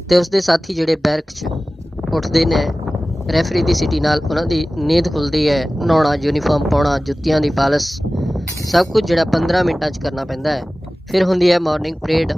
ਤੇ ਉਸਦੇ ਸਾਥੀ ਜਿਹੜੇ ਬੈਰਕ 'ਚ ਉੱਠਦੇ ਨੇ, ਰੈਫਰੀ ਦੀ ਸਿਟੀ ਨਾਲ ਉਹਨਾਂ ਦੀ ਨੀਂਦ ਖੁੱਲਦੀ ਹੈ, ਨਹਾਉਣਾ, ਯੂਨੀਫਾਰਮ ਪਾਉਣਾ, ਜੁੱਤੀਆਂ ਦੀ ਪਾਲਿਸ਼, ਸਭ ਕੁਝ ਜਿਹੜਾ 15 ਮਿੰਟਾਂ 'ਚ ਕਰਨਾ ਪੈਂਦਾ ਹੈ। ਫਿਰ ਹੁੰਦੀ ਹੈ ਮਾਰਨਿੰਗ ਪਰੇਡ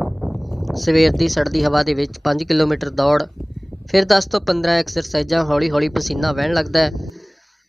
ਸਵੇਰ ਦੀ ਸੜਦੀ ਹਵਾ ਦੇ ਵਿੱਚ 5 ਕਿਲੋਮੀਟਰ ਦੌੜ, ਫਿਰ 10 ਤੋਂ 15 ਐਕਸਰਸਾਈਜ਼ਾਂ ਹੌਲੀ-ਹੌਲੀ ਪਸੀਨਾ ਵਹਿਣ ਲੱਗਦਾ ਹੈ,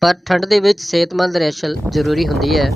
ਪਰ ਠੰਡ ਦੇ ਵਿੱਚ ਸਿਹਤਮੰਦ ਰੈਸ਼ਲ ਜ਼ਰੂਰੀ ਹੁੰਦੀ ਹੈ।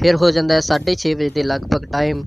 ਫਿਰ ਹੋ ਜਾਂਦਾ ਹੈ 6:30 ਵਜੇ ਦੇ ਲਗਭਗ ਟਾਈਮ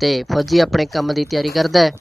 ਤੇ ਫੌਜੀ ਆਪਣੇ ਕੰਮ ਦੀ ਤਿਆਰੀ ਕਰਦਾ ਹੈ।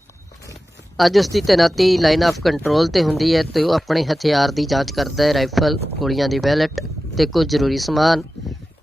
ਅੱਜ ਉਸ ਦੀ ਤੈਨਾਤੀ ਲਾਈਨ ਆਫ ਕੰਟਰੋਲ ਤੇ ਹੁੰਦੀ ਹੈ ਤੇ ਉਹ ਆਪਣੇ ਹਥਿਆਰ ਦੀ ਜਾਂਚ ਕਰਦਾ ਹੈ, ਰਾਈਫਲ, ਗੋਲੀਆਂ ਦੀ ਬੈਲਟ ਤੇ ਕੁਝ ਜ਼ਰੂਰੀ ਸਮਾਨ,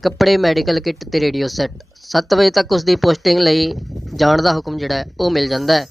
ਕੱਪੜੇ, ਮੈਡੀਕਲ ਕਿੱਟ ਤੇ ਰੇਡੀਓ ਸੈੱਟ। 7 ਵਜੇ ਤੱਕ ਉਸ ਦੀ ਪੋਸਟਿੰਗ ਲਈ ਜਾਣ ਦਾ ਹੁਕਮ ਜਿਹੜਾ ਉਹ ਮਿਲ ਜਾਂਦਾ ਹੈ।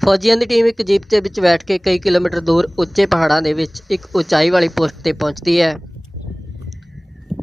ਫੌਜੀਆਂ ਦੀ ਟੀਮ ਇੱਕ ਜੀਪ ਦੇ ਵਿੱਚ ਬੈਠ ਕੇ ਕਈ ਕਿਲੋਮੀਟਰ ਦੂਰ ਉੱਚੇ ਪਹਾੜਾਂ ਦੇ ਵਿੱਚ ਇੱਕ ਉਚਾਈ ਵਾਲੀ ਪੋਸਟ ਤੇ ਪਹੁੰਚਦੀ ਹੈ।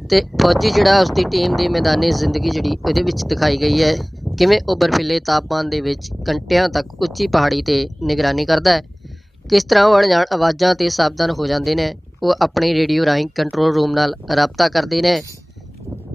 ਤੇ ਫੌਜੀ ਜਿਹੜਾ ਉਸ ਦੀ ਟੀਮ ਦੀ ਮੈਦਾਨੀ ਜ਼ਿੰਦਗੀ ਜਿਹੜੀ ਉਹਦੇ ਵਿੱਚ ਦਿਖਾਈ ਗਈ ਹੈ, ਕਿਵੇਂ ਉਹ ਬਰਫੀਲੇ ਤਾਪਮਾਨ ਦੇ ਵਿੱਚ ਘੰਟਿਆਂ ਤੱਕ ਉੱਚੀ ਪਹਾੜੀ ਤੇ ਨਿਗਰਾਨੀ ਕਰਦਾ ਹੈ, ਕਿਸ ਤਰ੍ਹਾਂ ਉਹ ਅਣਜਾਣ ਆਵਾਜ਼ਾਂ ਤੇ ਸਾਵਧਾਨ ਹੋ ਜਾਂਦੇ ਨੇ, ਉਹ ਆਪਣੇ ਰੇਡੀਓ ਰਾਹੀਂ ਕੰਟਰੋਲ ਰੂਮ ਨਾਲ ਰਾਬਤਾ ਕਰਦੇ ਨੇ।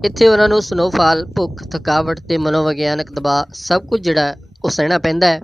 ਇੱਥੇ ਉਹਨਾਂ ਨੂੰ ਸਨੋਫਾਲ ਭੁੱਖ, ਥਕਾਵਟ ਤੇ ਮਨੋਵਿਗਿਆਨਕ ਦਬਾਅ ਸਭ ਕੁਝ ਜਿਹੜਾ ਉਹ ਸਹਿਣਾ ਪੈਂਦਾ ਹੈ।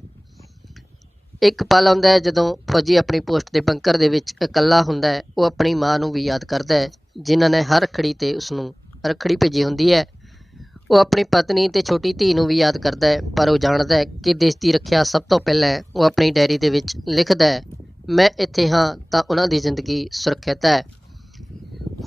ਇੱਕ ਪਲ ਆਉਂਦਾ ਹੈ ਜਦੋਂ ਫੌਜੀ ਆਪਣੀ ਪੋਸਟ ਦੇ ਬੰਕਰ ਦੇ ਵਿੱਚ ਇਕੱਲਾ ਹੁੰਦਾ ਹੈ। ਉਹ ਆਪਣੀ ਮਾਂ ਨੂੰ ਵੀ ਯਾਦ ਕਰਦਾ ਹੈ, ਜਿਨ੍ਹਾਂ ਨੇ ਹਰ ਰੱਖੜੀ ਤੇ ਉਸ ਨੂੰ ਰੱਖੜੀ ਭੇਜੀ ਹੁੰਦੀ ਹੈ। ਉਹ ਆਪਣੀ ਪਤਨੀ ਤੇ ਛੋਟੀ ਧੀ ਨੂੰ ਵੀ ਯਾਦ ਕਰਦਾ ਹੈ, ਪਰ ਉਹ ਜਾਣਦਾ ਹੈ ਕਿ ਦੇਸ਼ ਦੀ ਰੱਖਿਆ ਸਭ ਤੋਂ ਪਹਿਲਾਂ ਉਹ ਆਪਣੀ ਡਾਇਰੀ ਦੇ ਵਿੱਚ ਲਿਖਦਾ ਹੈ, ਮੈਂ ਇੱਥੇ ਹਾਂ ਤਾਂ ਉਹਨਾਂ ਦੀ ਜ਼ਿੰਦਗੀ ਸੁਰੱਖਿਅਤ ਹੈ।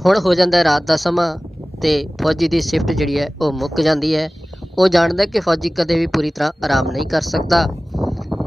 ਹੁਣ ਹੋ ਜਾਂਦਾ ਰਾਤ ਦਾ ਸਮਾਂ ਤੇ ਫੌਜੀ ਦੀ ਸ਼ਿਫਟ ਜਿਹੜੀ ਹੈ ਉਹ ਮੁੱਕ ਜਾਂਦੀ ਹੈ। ਉਹ ਜਾਣਦਾ ਕਿ ਫੌਜੀ ਕਦੇ ਵੀ ਪੂਰੀ ਤਰ੍ਹਾਂ ਆਰਾਮ ਨਹੀਂ ਕਰ ਸਕਦਾ।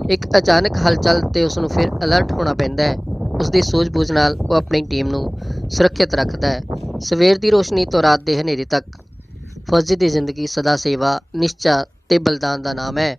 ਇੱਕ ਅਚਾਨਕ ਹਲਚਲ ਤੇ ਉਸ ਨੂੰ ਫਿਰ ਅਲਰਟ ਹੋਣਾ ਪੈਂਦਾ ਹੈ। ਉਸ ਦੀ ਸੂਝ-ਬੂਝ ਨਾਲ ਉਹ ਆਪਣੀ ਟੀਮ ਨੂੰ ਸੁਰੱਖਿਅਤ ਰੱਖਦਾ ਹੈ। ਸਵੇਰ ਦੀ ਰੋਸ਼ਨੀ ਤੋਂ ਰਾਤ ਦੇ ਹਨੇਰੇ ਤੱਕ ਫੌਜੀ ਦੀ ਜ਼ਿੰਦਗੀ ਸਦਾ ਸੇਵਾ, ਨਿਸ਼ਚਾ ਤੇ ਬਲਿਦਾਨ ਦਾ ਨਾਮ ਹੈ।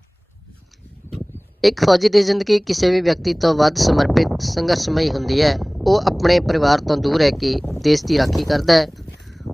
ਇੱਕ ਫੌਜੀ ਦੀ ਜ਼ਿੰਦਗੀ ਕਿਸੇ ਵੀ ਵਿਅਕਤੀ ਤੋਂ ਵੱਧ ਸਮਰਪਿਤ ਸੰਘਰਸ਼ਮਈ ਹੁੰਦੀ ਹੈ। ਉਹ ਆਪਣੇ ਪਰਿਵਾਰ ਤੋਂ ਦੂਰ ਰਹਿ ਕੇ ਦੇਸ਼ ਦੀ ਰਾਖੀ ਕਰਦਾ ਹੈ।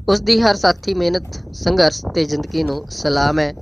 ਉਸ ਦੀ ਹਰ ਸਾਥੀ ਮਿਹਨਤ, ਸੰਘਰਸ਼ ਤੇ ਜ਼ਿੰਦਗੀ ਨੂੰ ਸਲਾਮ ਹੈ।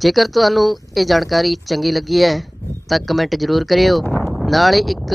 ਜੇਕਰ ਤੁਹਾਨੂੰ ਇਹ ਜਾਣਕਾਰੀ ਚੰਗੀ ਲੱਗੀ ਹੈ, ਤਾਂ ਕਮੈਂਟ ਜ਼ਰੂਰ ਕਰਿਓ। ਨਾਲ ਹੀ ਇੱਕ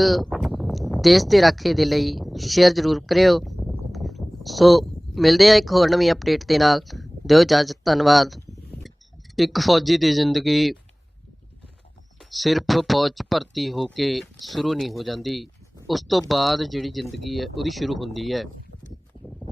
ਦੇਸ਼ ਦੇ ਰਾਖੇ ਦੇ ਲਈ ਸ਼ੇਅਰ ਜ਼ਰੂਰ ਕਰਿਓ। ਸੋ, ਮਿਲਦੇ ਹਾਂ ਇੱਕ ਹੋਰ ਨਵੀਂ ਅਪਡੇਟ ਦੇ ਨਾਲ। ਦਿਓ ਇਜਾਜ਼ਤ, ਧੰਨਵਾਦ। ਇੱਕ ਫੌਜੀ ਦੀ ਜ਼ਿੰਦਗੀ ਸਿਰਫ ਫੌਜ 'ਚ ਭਰਤੀ ਹੋ ਕੇ ਸ਼ੁਰੂ ਨਹੀਂ ਹੋ ਜਾਂਦੀ। ਉਸ ਤੋਂ ਬਾਅਦ ਜਿਹੜੀ ਜ਼ਿੰਦਗੀ ਹੈ, ਉਹਦੀ ਸ਼ੁਰੂ ਹੁੰਦੀ ਹੈ।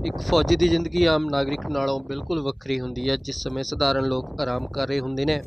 ਇੱਕ ਫੌਜੀ ਦੀ ਜ਼ਿੰਦਗੀ ਆਮ ਨਾਗਰਿਕ ਨਾਲੋਂ ਬਿਲਕੁਲ ਵੱਖਰੀ ਹੁੰਦੀ ਹੈ, ਜਿਸ ਸਮੇਂ ਸਧਾਰਨ ਲੋਕ ਆਰਾਮ ਕਰ ਰਹੇ ਹੁੰਦੇ ਨੇ।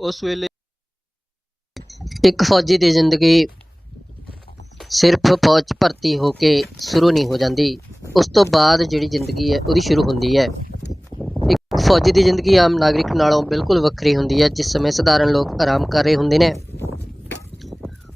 ਉਸ ਵੇਲੇ ਇੱਕ ਫੌਜੀ ਦੀ ਜ਼ਿੰਦਗੀ ਸਿਰਫ ਫੌਜ 'ਚ ਭਰਤੀ ਹੋ ਕੇ ਸ਼ੁਰੂ ਨਹੀਂ ਹੋ ਜਾਂਦੀ। ਉਸ ਤੋਂ ਬਾਅਦ ਜਿਹੜੀ ਜ਼ਿੰਦਗੀ ਹੈ, ਉਹਦੀ ਸ਼ੁਰੂ ਹੁੰਦੀ ਹੈ। ਫੌਜੀ ਦੀ ਜ਼ਿੰਦਗੀ ਆਮ ਨਾਗਰਿਕ ਨਾਲੋਂ ਬਿਲਕੁਲ ਵੱਖਰੀ ਹੁੰਦੀ ਹੈ, ਜਿਸ ਸਮੇਂ ਸਧਾਰਨ ਲੋਕ ਆਰਾਮ ਕਰ ਰਹੇ ਹੁੰਦੇ ਨੇ।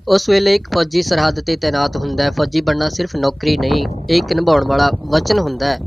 ਉਸ ਵੇਲੇ ਇੱਕ ਫੌਜੀ ਸਰਹੱਦ ਤੇ ਤਾਇਨਾਤ ਹੁੰਦਾ ਹੈ। ਫੌਜੀ ਬਣਨਾ ਸਿਰਫ ਨੌਕਰੀ ਨਹੀਂ, ਇਹ ਇੱਕ ਨਿਭਾਉਣ ਵਾਲਾ ਵਚਨ ਹੁੰਦਾ ਹੈ।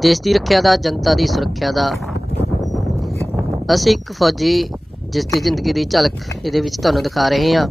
ਦੇਸ਼ ਦੀ ਰੱਖਿਆ ਦਾ, ਜਨਤਾ ਦੀ ਸੁਰੱਖਿਆ ਦਾ। ਅਸੀਂ ਇੱਕ ਫੌਜੀ, ਜਿਸ ਦੀ ਜ਼ਿੰਦਗੀ ਦੀ ਝਲਕ ਇਹਦੇ ਵਿੱਚ ਤੁਹਾਨੂੰ ਦਿਖਾ ਰਹੇ ਹਾਂ,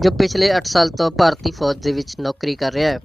ਜੋ ਪਿਛਲੇ 8 ਸਾਲ ਤੋਂ ਭਾਰਤੀ ਫੌਜ ਦੇ ਵਿੱਚ ਨੌਕਰੀ ਕਰ ਰਿਹਾ ਹੈ।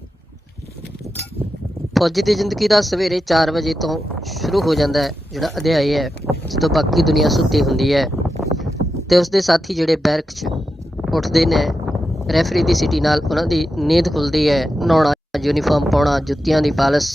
ਫੌਜੀ ਦੀ ਜ਼ਿੰਦਗੀ ਦਾ ਸਵੇਰੇ 4 ਵਜੇ ਤੋਂ ਸ਼ੁਰੂ ਹੋ ਜਾਂਦਾ ਹੈ, ਜਿਹੜਾ ਅਧਿਆਇ ਹੈ, ਜਦੋਂ ਬਾਕੀ ਦੁਨੀਆ ਸੁੱਤੀ ਹੁੰਦੀ ਹੈ। ਤੇ ਉਸਦੇ ਸਾਥੀ ਜਿਹੜੇ ਬੈਰਕ 'ਚ ਉੱਠਦੇ ਨੇ, ਰੈਫਰੀ ਦੀ ਸਿਟੀ ਨਾਲ ਉਹਨਾਂ ਦੀ ਨੀਂਦ ਖੁੱਲਦੀ ਹੈ, ਨਹਾਉਣਾ, ਯੂਨੀਫਾਰਮ ਪਾਉਣਾ, ਜੁੱਤੀਆਂ ਦੀ ਪਾਲਸ,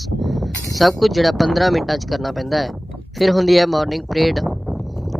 ਸਭ ਕੁਝ ਜਿਹੜਾ 15 ਮਿੰਟਾਂ 'ਚ ਕਰਨਾ ਪੈਂਦਾ ਹੈ। ਫਿਰ ਹੁੰਦੀ ਹੈ ਮਾਰਨਿੰਗ ਪਰੇਡ,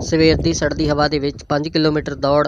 ਸਵੇਰ ਦੀ ਸੜਦੀ ਹਵਾ ਦੇ ਵਿੱਚ 5 ਕਿਲੋਮੀਟਰ ਦੌੜ,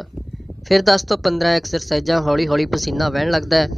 ਫਿਰ 10 ਤੋਂ 15 ਐਕਸਰਸਾਈਜ਼ਾਂ ਹੌਲੀ ਹੌਲੀ ਪਸੀਨਾ ਵਹਿਣ ਲੱਗਦਾ ਹੈ।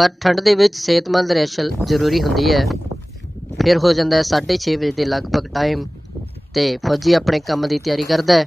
ਪਰ ਠੰਡ ਦੇ ਵਿੱਚ ਸਿਹਤਮੰਦ ਰੈਸ਼ਲ ਜ਼ਰੂਰੀ ਹੁੰਦੀ ਹੈ। ਫਿਰ ਹੋ ਜਾਂਦਾ ਹੈ 6:30 ਵਜੇ ਦੇ ਲਗਭਗ ਟਾਈਮ ਤੇ ਫੌਜੀ ਆਪਣੇ ਕੰਮ ਦੀ ਤਿਆਰੀ ਕਰਦਾ ਹੈ।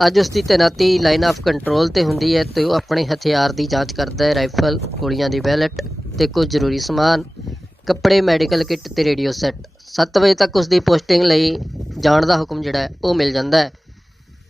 ਅੱਜ ਉਸ ਦੀ ਤੈਨਾਤੀ ਲਾਈਨ ਆਫ ਕੰਟਰੋਲ ਤੇ ਹੁੰਦੀ ਹੈ ਤੇ ਉਹ ਆਪਣੇ ਹਥਿਆਰ ਦੀ ਜਾਂਚ ਕਰਦਾ ਹੈ। ਰਾਈਫਲ ਗੋਲੀਆਂ ਦੀ ਵੈਲਟ ਤੇ ਕੁਝ ਜ਼ਰੂਰੀ ਸਮਾਨ, ਕੱਪੜੇ ਮੈਡੀਕਲ ਕਿੱਟ ਤੇ ਰੇਡੀਓ ਸੈੱਟ 7 ਵਜੇ ਤੱਕ ਉਸ ਦੀ ਪੋਸਟਿੰਗ ਲਈ ਜਾਣ ਦਾ ਹੁਕਮ ਜਿਹੜਾ ਉਹ ਮਿਲ ਜਾਂਦਾ ਹੈ।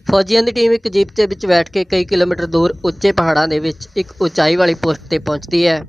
ਫੌਜੀਆਂ ਦੀ ਟੀਮ ਇੱਕ ਜੀਪ ਦੇ ਵਿੱਚ ਬੈਠ ਕੇ ਕਈ ਕਿਲੋਮੀਟਰ ਦੂਰ ਉੱਚੇ ਪਹਾੜਾਂ ਦੇ ਵਿੱਚ ਇੱਕ ਉਚਾਈ ਵਾਲੀ ਪੋਸਟ ਤੇ ਪਹੁੰਚਦੀ ਹੈ।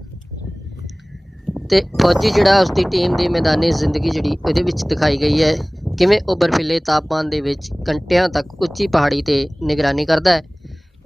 ਤੇ ਫੌਜੀ ਜਿਹੜਾ ਉਸ ਦੀ ਟੀਮ ਦੀ ਮੈਦਾਨੀ ਜ਼ਿੰਦਗੀ ਜਿਹੜੀ ਉਹਦੇ ਵਿੱਚ ਦਿਖਾਈ ਗਈ ਹੈ, ਕਿਵੇਂ ਉਹ ਬਰਫੀਲੇ ਤਾਪਮਾਨ ਦੇ ਵਿੱਚ ਘੰਟਿਆਂ ਤੱਕ ਉੱਚੀ ਪਹਾੜੀ ਤੇ ਨਿਗਰਾਨੀ ਕਰਦਾ ਹੈ,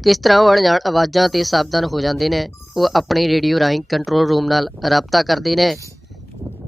ਕਿਸ ਤਰ੍ਹਾਂ ਉਹ ਅਣਜਾਣ ਆਵਾਜ਼ਾਂ ਤੇ ਸਾਵਧਾਨ ਹੋ ਜਾਂਦੇ ਨੇ, ਉਹ ਆਪਣੇ ਰੇਡੀਓ ਰਾਹੀਂ ਕੰਟਰੋਲ ਰੂਮ ਨਾਲ ਰਾਬਤਾ ਕਰਦੇ ਨੇ।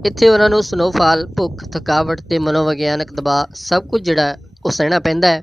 ਇੱਥੇ ਉਹਨਾਂ ਨੂੰ ਸਨੋਫਾਲ, ਭੁੱਖ, ਥਕਾਵਟ ਤੇ ਮਨੋਵਿਗਿਆਨਕ ਦਬਾਅ ਸਭ ਕੁਝ ਜਿਹੜਾ ਉਹ ਸਹਿਣਾ ਪੈਂਦਾ ਹੈ।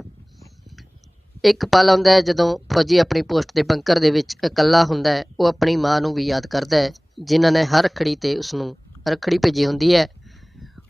ਇੱਕ ਪਲ ਆਉਂਦਾ ਹੈ ਜਦੋਂ ਫੌਜੀ ਆਪਣੀ ਪੋਸਟ ਦੇ ਬੰਕਰ ਦੇ ਵਿੱਚ ਇਕੱਲਾ ਹੁੰਦਾ ਹੈ। ਉਹ ਆਪਣੀ ਮਾਂ ਨੂੰ ਵੀ ਯਾਦ ਕਰਦਾ ਹੈ, ਜਿਨ੍ਹਾਂ ਨੇ ਹਰ ਰੱਖੜੀ ਤੇ ਉਸ ਨੂੰ ਰੱਖੜੀ ਭੇਜੀ ਹੁੰਦੀ ਹੈ।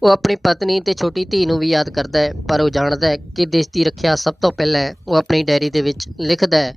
ਉਹ ਆਪਣੀ ਪਤਨੀ ਤੇ ਛੋਟੀ ਧੀ ਨੂੰ ਵੀ ਯਾਦ ਕਰਦਾ ਹੈ, ਪਰ ਉਹ ਜਾਣਦਾ ਹੈ ਕਿ ਦੇਸ਼ ਦੀ ਰੱਖਿਆ ਸਭ ਤੋਂ ਪਹਿਲਾਂ ਹੈ। ਉਹ ਆਪਣੀ ਡਾਇਰੀ ਦੇ ਵਿੱਚ ਲਿਖਦਾ ਹੈ,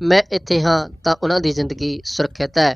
ਮੈਂ ਇੱਥੇ ਹਾਂ ਤਾਂ ਉਹਨਾਂ ਦੀ ਜ਼ਿੰਦਗੀ ਸੁਰੱਖਿਅਤ ਹੈ।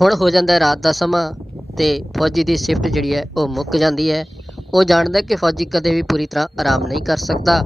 ਹੁਣ ਹੋ ਜਾਂਦਾ ਰਾਤ ਦਾ ਸਮਾਂ ਤੇ ਫੌਜੀ ਦੀ ਸ਼ਿਫਟ ਜਿਹੜੀ ਹੈ ਉਹ ਮੁੱਕ ਜਾਂਦੀ ਹੈ। ਉਹ ਜਾਣਦਾ ਕਿ ਫੌਜੀ ਕਦੇ ਵੀ ਪੂਰੀ ਤਰ੍ਹਾਂ ਆਰਾਮ ਨਹੀਂ ਕਰ ਸਕਦਾ।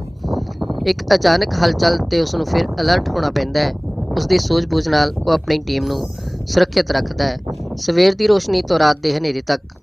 ਇੱਕ ਅਚਾਨਕ ਹਲਚਲ ਤੇ ਉਸ ਨੂੰ ਫਿਰ ਅਲਰਟ ਹੋਣਾ ਪੈਂਦਾ ਹੈ। ਉਸ ਦੀ ਸੂਝ-ਬੂਝ ਨਾਲ ਉਹ ਆਪਣੀ ਟੀਮ ਨੂੰ ਸੁਰੱਖਿਅਤ ਰੱਖਦਾ ਹੈ। ਸਵੇਰ ਦੀ ਰੋਸ਼ਨੀ ਤੋਂ ਰਾਤ ਦੇ ਹਨੇਰੇ ਤੱਕ।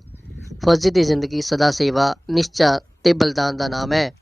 ਫੌਜੀ ਦੀ ਜ਼ਿੰਦਗੀ ਸਦਾ ਸੇਵਾ, ਨਿਸ਼ਚਾ ਤੇ ਬਲਿਦਾਨ ਦਾ ਨਾਮ ਹੈ।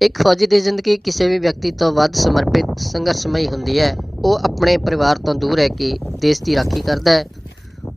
ਇੱਕ ਫੌਜੀ ਦੀ ਜ਼ਿੰਦਗੀ ਕਿਸੇ ਵੀ ਵਿਅਕਤੀ ਤੋਂ ਵੱਧ ਸਮਰਪਿਤ, ਸੰਘਰਸ਼ਮਈ ਹੁੰਦੀ ਹੈ। ਉਹ ਆਪਣੇ ਪਰਿਵਾਰ ਤੋਂ ਦੂਰ ਰਹਿ ਕੇ ਦੇਸ਼ ਦੀ ਰਾਖੀ ਕਰਦਾ ਹੈ।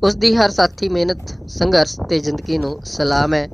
ਉਸ ਦੀ ਹਰ ਸਾਥੀ ਮਿਹਨਤ, ਸੰਘਰਸ਼ ਤੇ ਜ਼ਿੰਦਗੀ ਨੂੰ ਸਲਾਮ ਹੈ।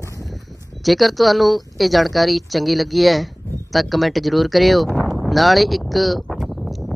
ਜੇਕਰ ਤੁਹਾਨੂੰ ਇਹ ਜਾਣਕਾਰੀ ਚੰਗੀ ਲੱਗੀ ਹੈ, ਤਾਂ ਕਮੈਂਟ ਜ਼ਰੂਰ ਕਰਿਓ। ਨਾਲ ਹੀ ਇੱਕ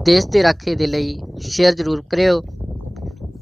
ਦੇਸ਼ ਦੇ ਰਾਖੇ ਦੇ ਲਈ ਸ਼ੇਅਰ ਜ਼ਰੂਰ ਕਰਿਓ।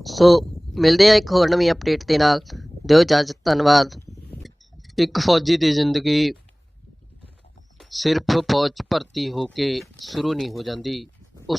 ਸੋ ਮਿਲਦੇ ਹਾਂ ਇੱਕ ਹੋਰ ਨਵੀਂ ਅਪਡੇਟ ਦੇ ਨਾਲ। ਦਿਓ ਇਜਾਜ਼ਤ, ਧੰਨਵਾਦ। ਇੱਕ ਫੌਜੀ ਦੀ ਜ਼ਿੰਦਗੀ ਸਿਰਫ ਫੌਜ ਭਰਤੀ ਹੋ ਕੇ ਸ਼ੁਰੂ ਨਹੀਂ ਹੋ ਜਾਂਦੀ।